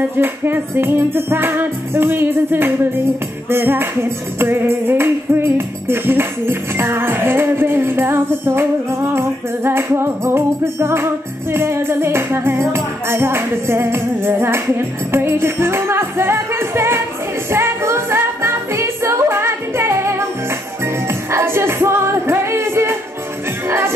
I just can't seem to find a reason to believe that I can break free. Cause you see, I have been down for so long, feel like all hope is gone. But as I lift my hand, I understand that I can break it through my circumstance.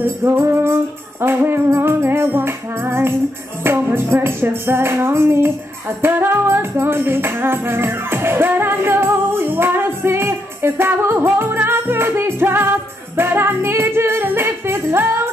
Could go oh, wrong, all went wrong at one time. So much pressure fell on me. I thought I was gonna do time. But I know you wanna see if I will hold on through these trials. But I need you to lift this load,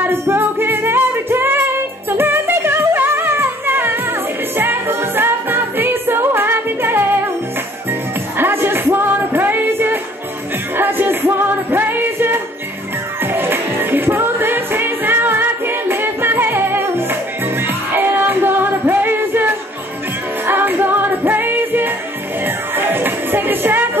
Esse.